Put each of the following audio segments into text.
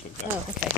took that. Oh, okay.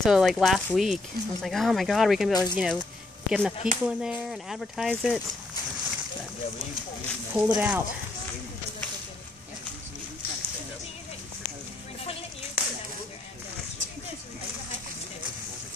So like last week, I was like, oh my god, are we gonna be able to, you know, get enough people in there and advertise it? But pulled it out.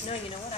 No, you know what?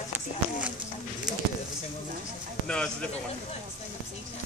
No, it's a different one.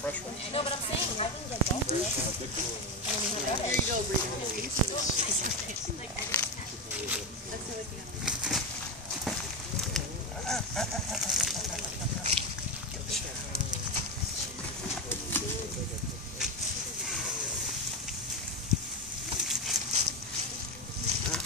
Fresh one. No, but I'm saying, Here you go, breeder.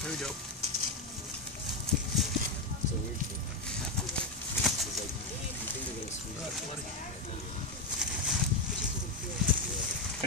We go.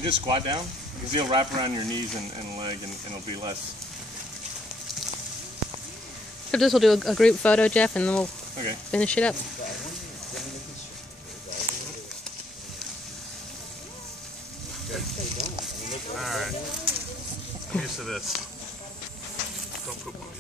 Just squat down because he'll wrap around your knees and, and leg and, and it'll be less. So this will do a, a group photo, Jeff, and then we'll Okay. finish it up. Alright. I'm used to this. Don't poop on me.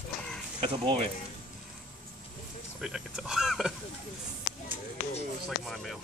That's a bully. Wait, I can tell. it's like my meal.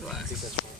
Relax.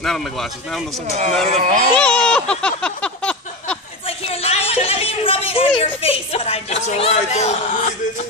Not on the glasses. Not on the sunglasses. Not on the. It's like here, let me, let me rub it on your face, but I don't. It's alright, don't breathe in it.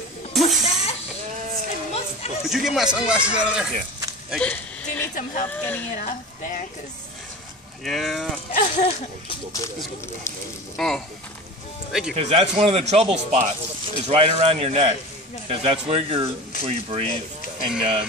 Could you get my sunglasses out of there? Yeah. Thank you. Do you need some help getting it out there? Cause Yeah. oh. Thank you. Because that's one of the trouble spots is right around your neck. Because that's where you're where you breathe and uh,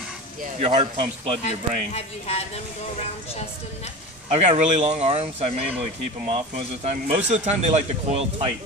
your heart pumps blood to your brain. Have you had them go around chest and neck? I've got really long arms. so I'm able to keep them off most of the time. Most of the time they like to coil tight,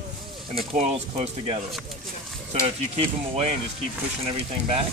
and the coil's close together. So if you keep them away and just keep pushing everything back,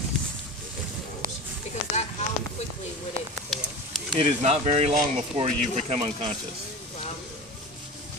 Because that, how quickly would it? it is not very long before you become unconscious.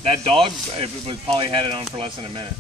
That dog it was probably had it on for less than a minute.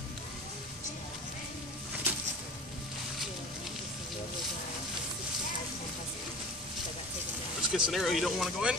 Worst case scenario, you don't want to go in.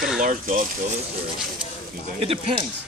Can a large dog kill this, or It depends.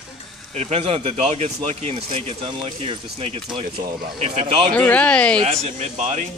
It depends on if the dog gets lucky and the snake gets unlucky, or if the snake gets lucky. it's all about luck. Uh-huh. If the dog goes Alright. and grabs it mid-body,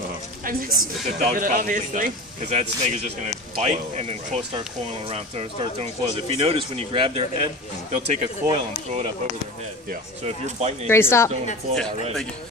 I missed the dog's probably obviously. done. Because that snake is just going to bite and then coil, start coiling around, throw, start throwing coils. If you notice, when you grab their head, mm-hmm. they'll take a coil and throw it up over their head. Yeah. So if you're biting it, Ready to you're stop? throwing a coil already. Thank you.